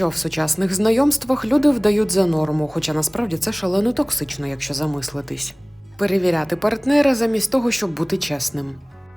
що в сучасних знайомствах люди вдають за норму, хоча насправді це шалено токсично, якщо замислитись. Перевіряти партнера замість того, щоб бути чесним.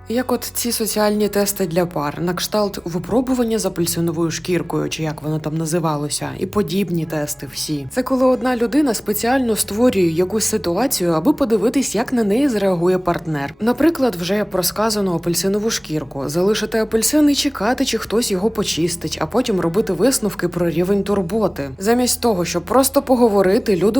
Як от ці соціальні тести для пар, на кшталт випробування з апельсиновою шкіркою, чи як воно там називалося, і подібні тести всі. Це коли одна людина спеціально створює якусь ситуацію, аби подивитись, як на неї зреагує партнер. Наприклад, вже про сказану апельсинову шкірку, залишити апельсин і чекати, чи хтось його почистить, а потім робити висновки про рівень турботи. Замість того, щоб просто поговорити, люди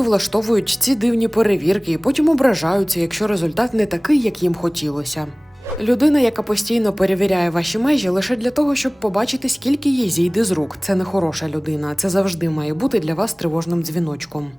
влаштовують ці дивні перевірки і потім ображаються, якщо результат не такий, як їм хотілося. Людина, яка постійно перевіряє ваші межі лише для того, щоб побачити, скільки їй зійде з рук. Це не хороша людина. Це завжди має бути для вас тривожним дзвіночком.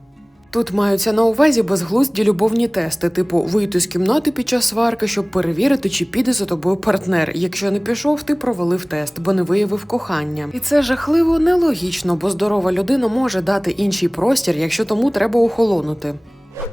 Тут маються на увазі безглузді любовні тести, типу вийти з кімнати під час сварки, щоб перевірити, чи піде за тобою партнер. Якщо не пішов, ти провалив тест, бо не виявив кохання. І це жахливо нелогічно, бо здорова людина може дати інший простір, якщо тому треба охолонути.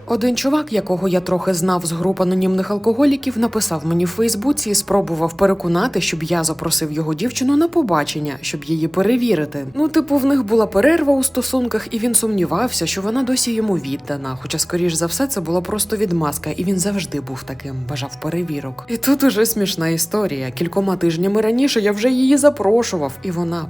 Один чувак, якого я трохи знав з груп анонімних алкоголіків, написав мені в Фейсбуці і спробував переконати, щоб я запросив його дівчину на побачення, щоб її перевірити. Ну, типу, в них була перерва у стосунках, і він сумнівався, що вона досі йому віддана. Хоча, скоріш за все, це була просто відмазка, і він завжди був таким, бажав перевірок. І тут уже смішна історія. Кількома тижнями раніше я вже її запрошував, і вона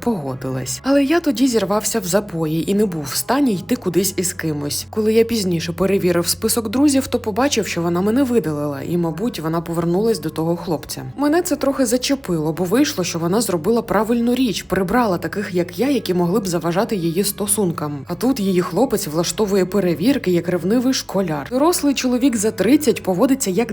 погодилась. Але я тоді зірвався в запої і не був в стані йти кудись із кимось. Коли я пізніше перевірив список друзів, то побачив, що вона мене видалила, і, мабуть, вона повернулась до того хлопця. Мене це трохи зачепило, бо вийшло, що вона зробила правильну річ, прибрала таких, як я, які могли б заважати її стосункам. А тут її хлопець влаштовує перевірки як ревнивий школяр. Дорослий чоловік за 30 поводиться як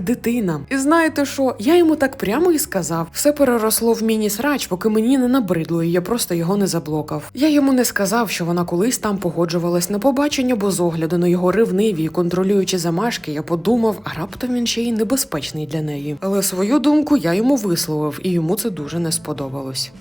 дитина. І знаєте що? Я йому так прямо і сказав. Все переросло в міні-срач, поки мені не набридло, і я просто його не заблокав. Я йому не сказав, що вона колись там погоджувалась на побачення, бо з огляду на його ревниві і контролюючі замашки, я подумав, а раптом він ще й небезпечний для неї. Але свою думку я йому висловив, і йому це дуже не сподобалось.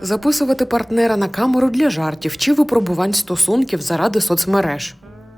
Записувати партнера на камеру для жартів чи випробувань стосунків заради соцмереж.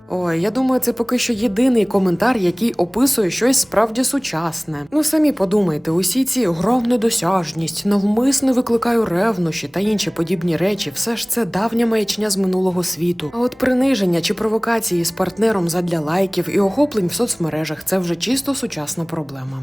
Ой, я думаю, це поки що єдиний коментар, який описує щось справді сучасне. Ну самі подумайте, усі ці гром недосяжність, навмисно викликаю ревнощі та інші подібні речі, все ж це давня маячня з минулого світу. А от приниження чи провокації з партнером задля лайків і охоплень в соцмережах це вже чисто сучасна проблема.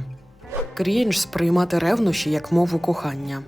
Крінж сприймати ревнощі як мову кохання.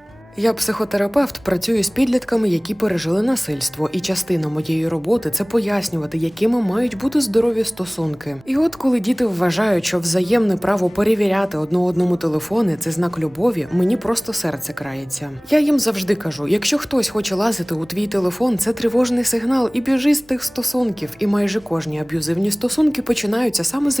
Я психотерапевт, працюю з підлітками, які пережили насильство, і частина моєї роботи це пояснювати, якими мають бути здорові стосунки. І от коли діти вважають, що взаємне право перевіряти одне одному телефони це знак любові, мені просто серце крається. Я їм завжди кажу: якщо хтось хоче лазити у твій телефон, це тривожний сигнал і біжи з тих стосунків. І майже кожні аб'юзивні стосунки починаються саме з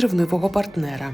ревнивого партнера.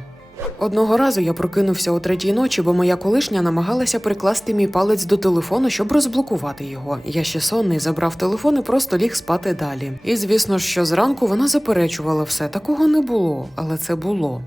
Одного разу я прокинувся о третій ночі, бо моя колишня намагалася прикласти мій палець до телефону, щоб розблокувати його. Я ще сонний забрав телефон і просто ліг спати далі. І звісно ж, що зранку вона заперечувала все. Такого не було, але це було.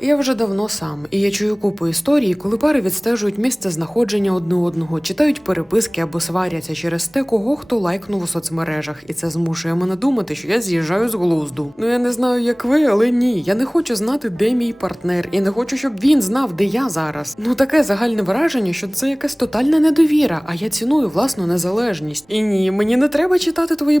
Я вже давно сам, і я чую купу історій, коли пари відстежують місце знаходження одне одного, читають переписки або сваряться через те, кого хто лайкнув у соцмережах, і це змушує мене думати, що я з'їжджаю з глузду. Ну я не знаю, як ви, але ні. Я не хочу знати, де мій партнер, і не хочу, щоб він знав, де я зараз. Ну таке загальне враження, що це якась тотальна недовіра, а я ціную власну незалежність. І ні, мені не треба читати твої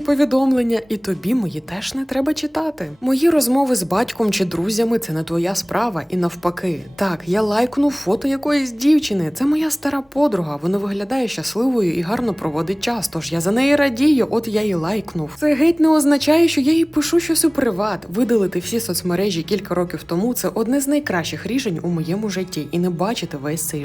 повідомлення, і тобі мої теж не треба читати. Мої розмови з батьком чи друзями це не твоя справа, і навпаки. Так, я лайкнув фото якоїсь дівчини. Це моя стара подруга. Вона виглядає щасливою і гарно проводить час. Тож я за неї радію, от я і лайкнув. Це геть не означає, що я їй пишу щось у приват. Видалити всі соцмережі кілька років тому це одне з найкращих рішень у моєму житті, і не бачити весь цей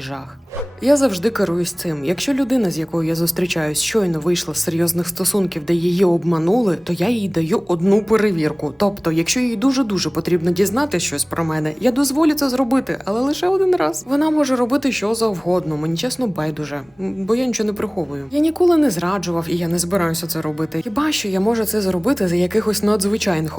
жах. Я завжди керуюсь цим. Якщо людина, з якою я зустрічаюсь, щойно вийшла з серйозних стосунків, де її обманули, то я їй даю одну перевірку. Тобто, якщо їй дуже дуже потрібно дізнати щось про мене, я дозволю це зробити, але лише один раз. Вона може робити що завгодно, мені чесно байдуже, бо я нічого не приховую. Я ніколи не зраджував і я не збираюся це робити. Хіба що я можу це зробити за якихось надзвичайних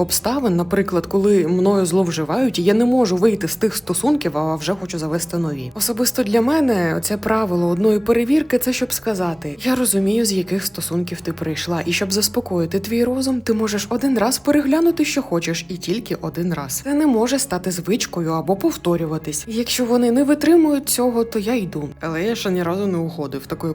обставин, наприклад, коли мною зловживають, і я не можу вийти з тих стосунків, а вже хочу завести нові. Особисто для мене це правило одної перевірки, це щоб сказати: я розумію, з яких стосунків ти прийшла, і щоб заспокоїти твій розум, ти можеш один раз переглянути, що хочеш, і тільки один раз. Це не може стати звичкою або повторюватись. Якщо вони не витримують цього, то я йду. Але я ще ні разу не уходив. Такої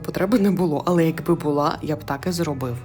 потреби не було. Але якби була, я б так і зробив.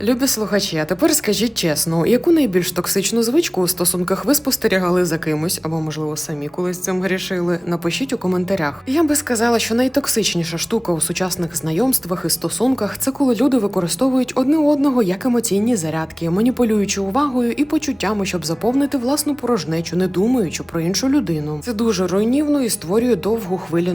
Любі слухачі, а тепер скажіть чесно, яку найбільш токсичну звичку у стосунках ви спостерігали за кимось, або можливо самі колись цим грішили? Напишіть у коментарях. Я би сказала, що найтоксичніша штука у сучасних знайомствах і стосунках це коли люди використовують одне одного як емоційні зарядки, маніпулюючи увагою і почуттями, щоб заповнити власну порожнечу, не думаючи про іншу людину. Це дуже руйнівно і створює довгу хвилю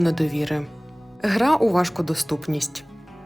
недовіри. Гра у важкодоступність.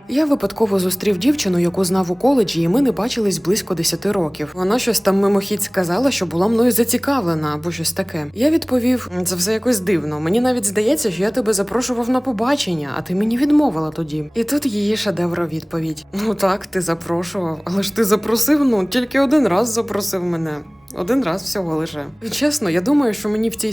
Я випадково зустрів дівчину, яку знав у коледжі, і ми не бачились близько 10 років. Вона щось там мимохідь сказала, що була мною зацікавлена або щось таке. Я відповів: це все якось дивно. Мені навіть здається, що я тебе запрошував на побачення, а ти мені відмовила тоді. І тут її шедевра відповідь: Ну так, ти запрошував, але ж ти запросив, ну тільки один раз запросив мене. Один раз всього лише. Чесно, я думаю, що мені в цій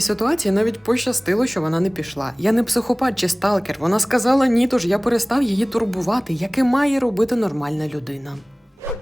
ситуації навіть пощастило, що вона не пішла. Я не психопат чи сталкер. Вона сказала ні, тож я перестав її турбувати, яке має робити нормальна людина.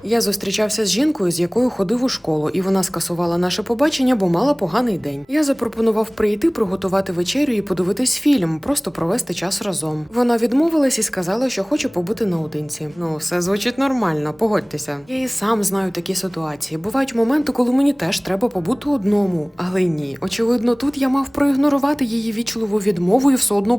Я зустрічався з жінкою, з якою ходив у школу, і вона скасувала наше побачення, бо мала поганий день. Я запропонував прийти, приготувати вечерю і подивитись фільм, просто провести час разом. Вона відмовилась і сказала, що хоче побути наодинці. Ну, все звучить нормально, погодьтеся. Я і сам знаю такі ситуації. Бувають моменти, коли мені теж треба побути одному, але ні. Очевидно, тут я мав проігнорувати її вічливу відмову і все одно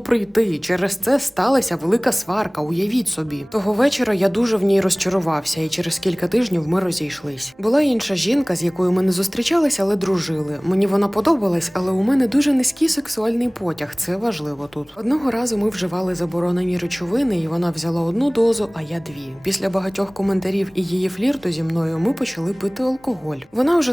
прийти. Через це сталася велика сварка. Уявіть собі. Того вечора я дуже в ній розчарувався, і через кілька тижнів ми розійшлись. Була інша жінка, з якою ми не зустрічалися, але дружили. Мені вона подобалась, але у мене дуже низький сексуальний потяг. Це важливо тут. Одного разу ми вживали заборонені речовини, і вона взяла одну дозу, а я дві. Після багатьох коментарів і її флірту зі мною ми почали пити алкоголь. Вона вже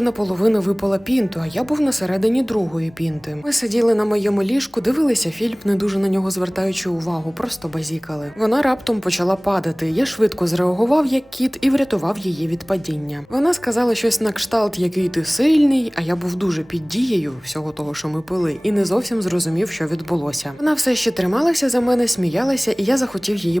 наполовину випила пінту, а я був на середині другої пінти. Ми сиділи на моєму ліжку, дивилися фільм, не дуже на нього звертаючи увагу, просто базікали. Вона раптом почала падати. Я швидко зреагував як кіт і врятував її від падіння. Вона сказала щось на кшталт, який ти сильний, а я був дуже під дією всього того, що ми пили, і не зовсім зрозумів, що відбулося. Вона все ще трималася за мене, сміялася, і я захотів її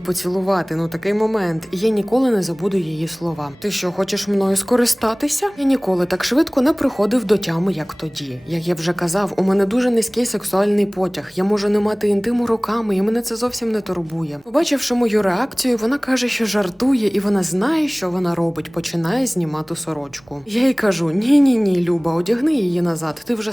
поцілувати. Ну такий момент. Я ніколи не забуду її слова. Ти що, хочеш мною скористатися? Я ніколи так швидко не приходив до тями, як тоді. Як я вже казав, у мене дуже низький сексуальний потяг. Я можу не мати інтиму руками, і мене це зовсім не турбує. Побачивши мою реакцію, вона каже, що жартує, і вона знає, що вона починає знімати сорочку. Я їй кажу: ні, ні, ні, Люба, одягни її назад. Ти вже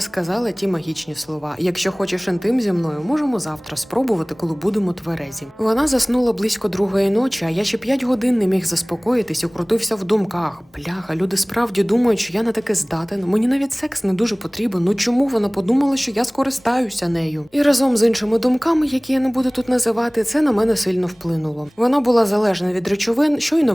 сказала ті магічні слова. Якщо хочеш інтим зі мною, можемо завтра спробувати, коли будемо тверезі. Вона заснула близько другої ночі, а я ще п'ять годин не міг заспокоїтись і крутився в думках. Бляха, люди справді думають, що я на таке здатен. Мені навіть секс не дуже потрібен. Ну чому вона подумала, що я скористаюся нею? І разом з іншими думками, які я не буду тут називати, це на мене сильно вплинуло. Вона була залежна від речовин, щойно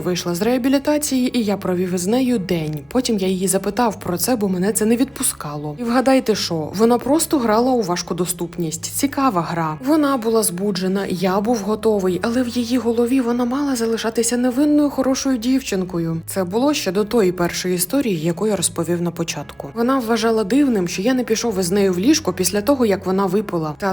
вийшла з реабілітації, і я провів із нею день. Потім я її запитав про це, бо мене це не відпускало. І вгадайте, що вона просто грала у важкодоступність. Цікава гра. Вона була збуджена, я був готовий, але в її голові вона мала залишатися невинною хорошою дівчинкою. Це було ще до тої першої історії, яку я розповів на початку. Вона вважала дивним, що я не пішов із нею в ліжко після того, як вона випила. Та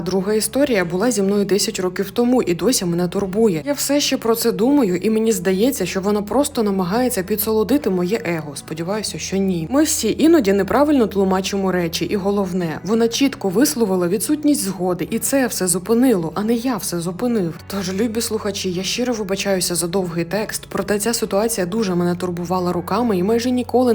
друга історія була зі мною 10 років тому і досі мене турбує. Я все ще про це думаю, і мені здається, що вона просто намагається підсолодити моє его. Сподіваюся, що ні. Ми всі іноді неправильно тлумачимо речі, і головне, вона чітко висловила відсутність згоди, і це все зупинило, а не я все зупинив. Тож, любі слухачі, я щиро вибачаюся за довгий текст, проте ця ситуація дуже мене турбувала руками, і майже ніколи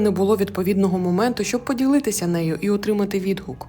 не було відповідного моменту, щоб поділитися нею і отримати відгук.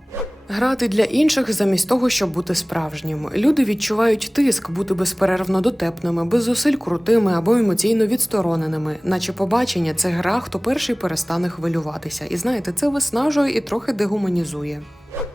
Грати для інших замість того, щоб бути справжнім. Люди відчувають тиск бути безперервно дотепними, без зусиль крутими або емоційно відстороненими, наче побачення це гра, хто перший перестане хвилюватися. І знаєте, це виснажує і трохи дегуманізує.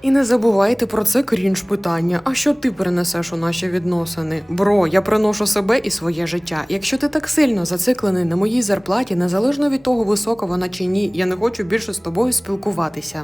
І не забувайте про це крінж питання. А що ти перенесеш у наші відносини? Бро, я приношу себе і своє життя. Якщо ти так сильно зациклений на моїй зарплаті, незалежно від того, висока вона чи ні, я не хочу більше з тобою спілкуватися.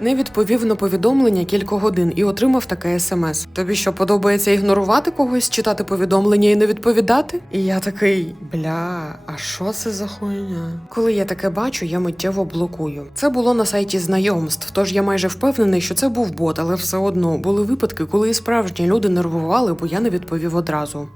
Не відповів на повідомлення кілька годин і отримав таке смс. Тобі що подобається ігнорувати когось, читати повідомлення і не відповідати? І я такий бля, а що це за хуйня? Коли я таке бачу, я миттєво блокую. Це було на сайті знайомств, тож я майже впевнений, що це був бот, але все одно були випадки, коли і справжні люди нервували, бо я не відповів одразу.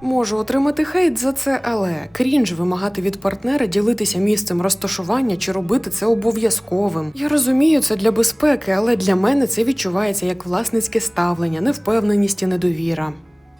Можу отримати хейт за це, але крінж вимагати від партнера ділитися місцем розташування чи робити це обов'язковим. Я розумію це для безпеки, але для мене це відчувається як власницьке ставлення, невпевненість і недовіра.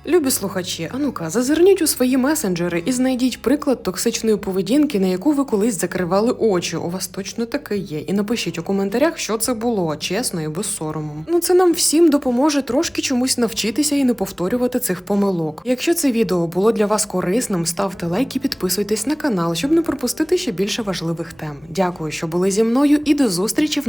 Любі слухачі, а ну-ка, зазирніть у свої месенджери і знайдіть приклад токсичної поведінки, на яку ви колись закривали очі. У вас точно таке є. І напишіть у коментарях, що це було, чесно і без сорому. Ну це нам всім допоможе трошки чомусь навчитися і не повторювати цих помилок. Якщо це відео було для вас корисним, ставте лайк і підписуйтесь на канал, щоб не пропустити ще більше важливих тем. Дякую, що були зі мною, і до зустрічі в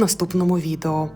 наступному відео.